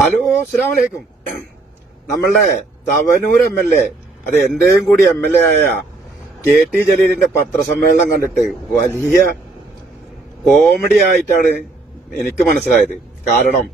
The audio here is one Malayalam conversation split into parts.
ഹലോ അസ്സാം വലൈക്കും നമ്മളുടെ തവനൂർ എം എൽ എ അത് എന്റെയും കൂടി എം എൽ എ ആയ കെ ടി ജലീലിന്റെ പത്രസമ്മേളനം കണ്ടിട്ട് വലിയ കോമഡി ആയിട്ടാണ് എനിക്ക് മനസ്സിലായത്. കാരണം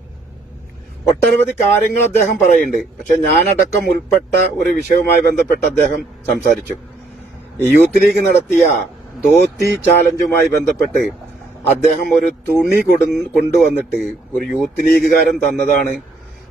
ഒട്ടനവധി കാര്യങ്ങൾ അദ്ദേഹം പറയുന്നുണ്ട്. പക്ഷെ ഞാനടക്കം ഉൾപ്പെട്ട ഒരു വിഷയവുമായി ബന്ധപ്പെട്ട് അദ്ദേഹം സംസാരിച്ചു. യൂത്ത് ലീഗ് നടത്തിയ ധോത്തി ചാലഞ്ചുമായി ബന്ധപ്പെട്ട് അദ്ദേഹം ഒരു തുണി കൊണ്ടുവന്നിട്ട് ഒരു യൂത്ത് ലീഗുകാരൻ തന്നതാണ്.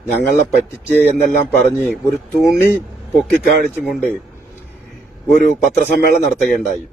ഞങ്ങളെ പറ്റിച്ചേ എന്നെല്ലാം പറഞ്ഞ് ഒരു തുണി പൊക്കിക്കാണിച്ചും കൊണ്ട് ഒരു പത്രസമ്മേളനം നടത്തുകയുണ്ടായി.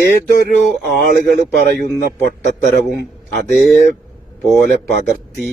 ഏതൊരു ആളുകൾ പറയുന്ന പൊട്ടത്തരവും അതേപോലെ പകർത്തി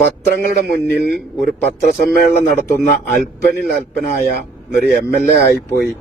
പത്രങ്ങളുടെ മുന്നിൽ ഒരു പത്രസമ്മേളനം നടത്തുന്ന അല്പനിൽ അല്പനായ ഒരു എം എൽ എ ആയിപ്പോയി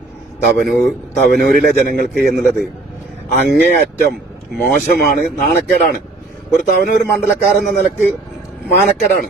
തവനൂർ തവനൂരിലെ ജനങ്ങൾക്ക് എന്നുള്ളത്. അങ്ങേയറ്റം മോശമാണ് നാണക്കേടാണ്. ഒരു തവനൂർ മണ്ഡലക്കാരൻ എന്ന നിലയ്ക്ക് മാനക്കേടാണ്.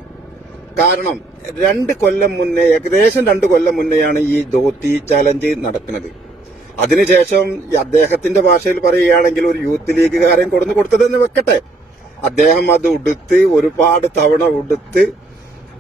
കാരണം രണ്ട് കൊല്ലം മുന്നേ ഏകദേശം രണ്ട് കൊല്ലം മുന്നെയാണ് ഈ ധോത്തി ചലഞ്ച് നടക്കുന്നത്. അതിനുശേഷം അദ്ദേഹത്തിന്റെ ഭാഷയിൽ പറയുകയാണെങ്കിൽ ഒരു യൂത്ത് ലീഗുകാരൻ കൊടുന്നു കൊടുത്തതെന്ന് വെക്കട്ടെ. അദ്ദേഹം അത് ഉടുത്ത് ഒരുപാട് തവണ ഉടുത്ത്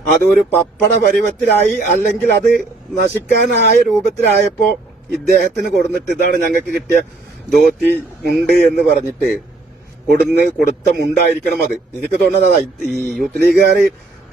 അതൊരു പപ്പട പരുവത്തിലായി അല്ലെങ്കിൽ അത് നശിക്കാനായ രൂപത്തിലായപ്പോ ഇദ്ദേഹത്തിന് കൊടുന്നിട്ട് ഇതാണ് ഞങ്ങൾക്ക് കിട്ടിയ ധോത്തി മുണ്ട് എന്ന് പറഞ്ഞിട്ട് കൊടുന്ന് കൊടുത്ത മുണ്ടായിരിക്കണം അത്. എനിക്ക് തോന്നുന്നത് ഈ യൂത്ത് ലീഗുകാർ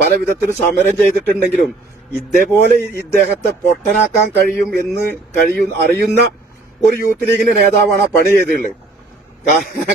പല വിധത്തിലും സമരം ചെയ്തിട്ടുണ്ടെങ്കിലും ഇതേപോലെ ഇദ്ദേഹത്തെ പൊട്ടനാക്കാൻ കഴിയും എന്ന് കഴിയും അറിയുന്ന ഒരു യൂത്ത് ലീഗിന്റെ നേതാവാണ് ആ പണി ചെയ്തിട്ടുള്ളത്.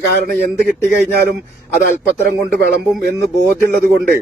കാരണം എന്ത് കിട്ടിക്കഴിഞ്ഞാലും അത് അല്പത്തരം കൊണ്ട് വിളമ്പും എന്ന് ബോധ്യമുള്ളത് കൊണ്ട്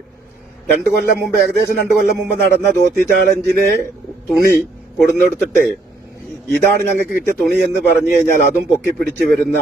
രണ്ടു കൊല്ലം മുമ്പ് ഏകദേശം രണ്ടു കൊല്ലം മുമ്പ് നടന്ന ധോത്തി ചാലഞ്ചിലെ തുണി കൊടുന്നെടുത്തിട്ട് ഇതാണ് ഞങ്ങൾക്ക് കിട്ടിയ തുണി എന്ന് പറഞ്ഞു കഴിഞ്ഞാൽ അതും പൊക്കിപ്പിടിച്ച് വരുന്ന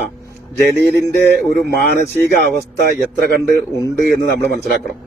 ജലീലിന്റെ ഒരു മാനസിക അവസ്ഥ എത്ര കണ്ട് ഉണ്ട് എന്ന് നമ്മൾ മനസ്സിലാക്കണം.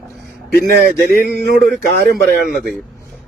പിന്നെ ജലീലിനോട് ഒരു കാര്യം പറയാനുള്ളത്.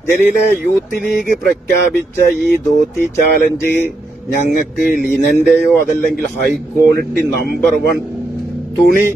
ജലീലെ യൂത്ത് ലീഗ് പ്രഖ്യാപിച്ച ഈ ധോത്തി ചാലഞ്ച് ഞങ്ങൾക്ക് ലിനന്റെയോ അതല്ലെങ്കിൽ ഹൈ ക്വാളിറ്റി നമ്പർ വൺ തുണി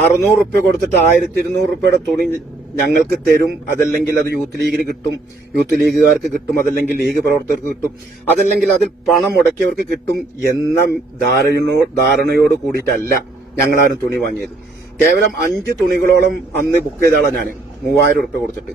അറുന്നൂറ് റുപ്യ കൊടുത്തിട്ട് ആയിരത്തി ഇരുന്നൂറ് റുപ്യയുടെ തുണി ഞങ്ങൾക്ക് തരും അതല്ലെങ്കിൽ അത് യൂത്ത് ലീഗിന് കിട്ടും യൂത്ത് ലീഗുകാർക്ക് കിട്ടും അതല്ലെങ്കിൽ ലീഗ് പ്രവർത്തകർക്ക് കിട്ടും അതല്ലെങ്കിൽ അതിൽ പണം മുടക്കിയവർക്ക് കിട്ടും എന്ന ധാരണയോ ധാരണയോട് കൂടിയിട്ടല്ല ഞങ്ങളാരും തുണി വാങ്ങിയത്. കേവലം അഞ്ച് തുണികളോളം അന്ന് ബുക്ക് ചെയ്താളാണ് ഞാൻ മൂവായിരം റുപ്യ കൊടുത്തിട്ട്.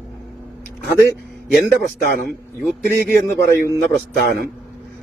അത് എന്റെ പ്രസ്ഥാനം യൂത്ത് ലീഗ് എന്ന് പറയുന്ന പ്രസ്ഥാനം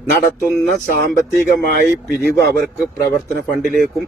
നടത്തുന്ന സാമ്പത്തികമായി പിരിവ് അവർക്ക് പ്രവർത്തന ഫണ്ടിലേക്കും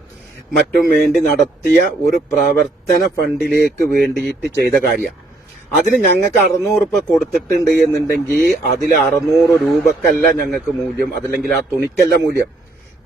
മറ്റും വേണ്ടി നടത്തിയ ഒരു പ്രവർത്തന ഫണ്ടിലേക്ക് വേണ്ടിയിട്ട് ചെയ്ത കാര്യമാണ് അതിന് ഞങ്ങൾക്ക് അറുന്നൂറ് രൂപ കൊടുത്തിട്ടുണ്ട് എന്നുണ്ടെങ്കിൽ അതിൽ അറുന്നൂറ് രൂപക്കല്ല ഞങ്ങൾക്ക് മൂല്യം അതല്ലെങ്കിൽ ആ തുണിക്കല്ല മൂല്യം.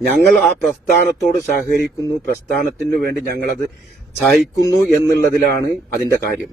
ഞങ്ങൾ ആ പ്രസ്ഥാനത്തോട് സഹകരിക്കുന്നു പ്രസ്ഥാനത്തിനു വേണ്ടി ഞങ്ങളത് സഹിക്കുന്നു എന്നുള്ളതിലാണ് അതിന്റെ കാര്യം.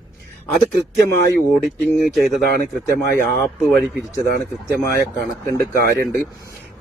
അത് കൃത്യമായി ഓഡിറ്റിംഗ് ചെയ്തതാണ് കൃത്യമായി ആപ്പ് വഴി പിരിച്ചതാണ് കൃത്യമായ കണക്കുണ്ട് കാര്യമുണ്ട്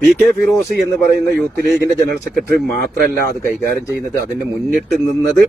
പി കെ ഫിറോസി എന്ന് പറയുന്ന യൂത്ത് ലീഗിന്റെ ജനറൽ സെക്രട്ടറി മാത്രമല്ല അത് കൈകാര്യം ചെയ്യുന്നത്. അതിന് മുന്നിട്ട് നിന്നത്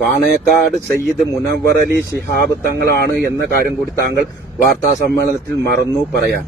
പാണയക്കാട് സയ്യിദ് മുനവർ അലി ശിഹാബ് തങ്ങളാണ് എന്ന കാര്യം കൂടി താങ്കൾ വാർത്താ സമ്മേളനത്തിൽ മറന്നു പറയാൻ.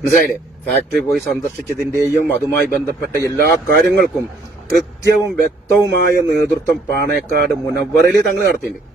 മനസ്സിലായില്ലേ? ഫാക്ടറി പോയി സന്ദർശിച്ചതിന്റെയും അതുമായി ബന്ധപ്പെട്ട എല്ലാ കാര്യങ്ങൾക്കും കൃത്യവും വ്യക്തവുമായ നേതൃത്വം പാണയക്കാട് മുനവറലി തങ്ങൾ നടത്തിയിട്ടുണ്ട്.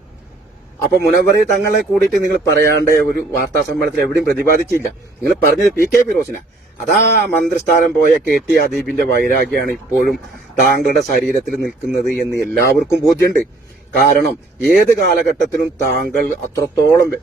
അപ്പൊ മുനവറി തങ്ങളെ കൂടിയിട്ട് നിങ്ങൾ പറയാണ്ട് ഒരു വാർത്താ സമ്മേളനത്തിൽ എവിടെയും പ്രതിപാദിച്ചില്ല. നിങ്ങൾ പറഞ്ഞത് പി കെ ഫിറോസിന. അതാ മന്ത്രിസ്ഥാനം പോയ കെ ടി അദീപിന്റെ വൈരാഗ്യമാണ് ഇപ്പോഴും താങ്കളുടെ ശരീരത്തിൽ നിൽക്കുന്നത് എന്ന് എല്ലാവർക്കും ബോധ്യമുണ്ട്. കാരണം ഏത് കാലഘട്ടത്തിലും താങ്കൾ അത്രത്തോളം വ്യ-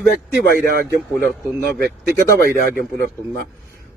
വ്യക്തി വൈരാഗ്യം പുലർത്തുന്ന വ്യക്തിഗത വൈരാഗ്യം പുലർത്തുന്ന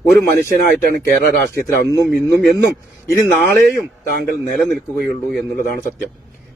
ഒരു മനുഷ്യനായിട്ടാണ് കേരള രാഷ്ട്രീയത്തിൽ അന്നും ഇന്നും എന്നും ഇനി നാളെയും താങ്കൾ നിലനിൽക്കുകയുള്ളൂ എന്നുള്ളതാണ് സത്യം.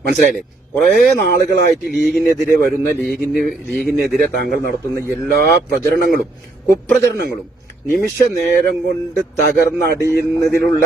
മനസ്സിലായില്ലേ? കുറെ നാളുകളായിട്ട് ലീഗിനെതിരെ വരുന്ന ലീഗിന് ലീഗിനെതിരെ താങ്കൾ നടത്തുന്ന എല്ലാ പ്രചരണങ്ങളും കുപ്രചരണങ്ങളും നിമിഷ നേരം കൊണ്ട് തകർന്നടിയുന്നതിലുള്ള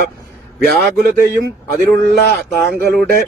വ്യാകുലതയും അതിലുള്ള താങ്കളുടെ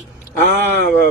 ആ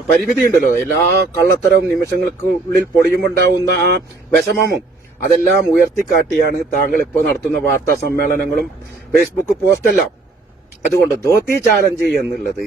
പരിമിതിയുണ്ടല്ലോ. എല്ലാ കള്ളത്തരവും നിമിഷങ്ങൾക്കുള്ളിൽ പൊടിയുമുണ്ടാവുന്ന ആ വിഷമമും അതെല്ലാം ഉയർത്തിക്കാട്ടിയാണ് താങ്കൾ ഇപ്പോൾ നടത്തുന്ന വാർത്താ സമ്മേളനങ്ങളും ഫേസ്ബുക്ക് പോസ്റ്റെല്ലാം. അതുകൊണ്ട് ധോത്തി ചാലഞ്ച് എന്നുള്ളത്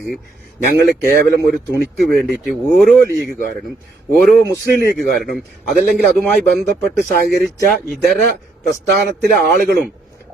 ഞങ്ങൾ കേവലം ഒരു തുണിക്ക് വേണ്ടിയിട്ട് ഓരോ ലീഗുകാരനും ഓരോ മുസ്ലിം ലീഗുകാരനും അതല്ലെങ്കിൽ അതുമായി ബന്ധപ്പെട്ട് സഹകരിച്ച ഇതര പ്രസ്ഥാനത്തിലെ ആളുകളും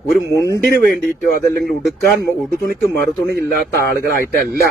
ഒരു മുണ്ടിന് വേണ്ടിയിട്ടോ അതല്ലെങ്കിൽ ഉടുക്കാൻ ഉടുതുണിക്ക് മറുതുണി ഇല്ലാത്ത ആളുകളായിട്ടല്ല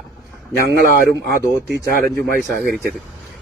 ഞങ്ങളാരും ആ ധോത്തി ചാലഞ്ചുമായി സഹകരിച്ചത്.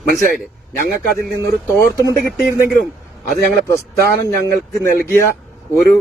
മനസ്സിലായില്ലേ? ഞങ്ങൾക്ക് അതിൽ നിന്നൊരു തോർത്തുമുണ്ട് കിട്ടിയിരുന്നെങ്കിലും അത് ഞങ്ങളെ പ്രസ്ഥാനം ഞങ്ങൾക്ക് നൽകിയ ഒരു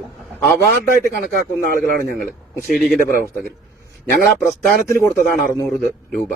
അവാർഡായിട്ട് കണക്കാക്കുന്ന ആളുകളാണ് ഞങ്ങൾ മുസ്ലിം ലീഗിന്റെ പ്രവർത്തകർ. ഞങ്ങൾ ആ പ്രസ്ഥാനത്തിന് കൊടുത്തതാണ് അറുന്നൂറ് രൂപ.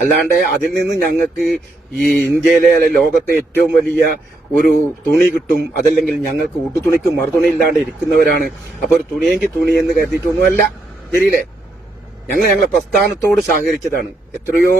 അല്ലാണ്ട് അതിൽ നിന്ന് ഞങ്ങൾക്ക് ഈ ഇന്ത്യയിലെ ലോകത്തെ ഏറ്റവും വലിയ ഒരു തുണി കിട്ടും. അതല്ലെങ്കിൽ ഞങ്ങൾക്ക് ഉടുതുണിക്ക് മറുതുണി ഇല്ലാണ്ട് ഇരിക്കുന്നവരാണ്. അപ്പോൾ ഒരു തുണിയെങ്കിൽ തുണി എന്ന് കരുതിയിട്ടൊന്നുമല്ല. ശരിയില്ലേ? ഞങ്ങൾ ഞങ്ങളെ പ്രസ്ഥാനത്തോട് സഹകരിച്ചതാണ്. എത്രയോ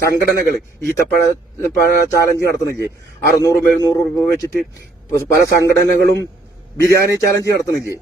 സംഘടനകൾ ഈത്തപ്പഴ പഴ ചാലഞ്ച് നടത്തുന്നില്ലേ? അറുന്നൂറും എഴുന്നൂറ് രൂപ വെച്ചിട്ട് പല സംഘടനകളും ബിരിയാണി ചാലഞ്ച് നടത്തുന്നില്ലേ?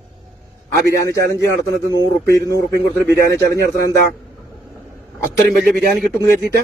ആ ബിരിയാണി ചാലഞ്ച് നടത്തുന്നത് നൂറ് റുപ്യ ഇരുന്നൂറ് റുപ്യയും കൊടുത്തിട്ട് ബിരിയാണി ചാലഞ്ച് നടത്തുന്നത് എന്താ? അത്രയും വലിയ ബിരിയാണി കിട്ടും കരുതിയിട്ട്?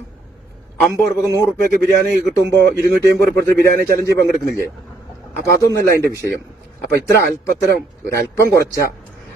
അമ്പത് റുപ്യക്ക് നൂറ് റുപ്യക്ക് ബിരിയാണി കിട്ടുമ്പോൾ ഇരുന്നൂറ്റി അമ്പത് റുപ്യ ബിരിയാണി ചലഞ്ച് പങ്കെടുക്കുന്നില്ലേ? അപ്പൊ അതൊന്നുമല്ല അതിന്റെ വിഷയം. അപ്പൊ ഇത്ര അല്പത്തരം ഒരല്പം കുറച്ച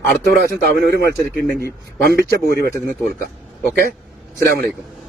അടുത്ത പ്രാവശ്യം തവനൂര് മത്സരിക്കുന്നുണ്ടെങ്കിൽ വമ്പിച്ച ഭൂരിപക്ഷത്തിന് തോൽക്കാം. ഓക്കെ? അസ്സലാമലൈക്കും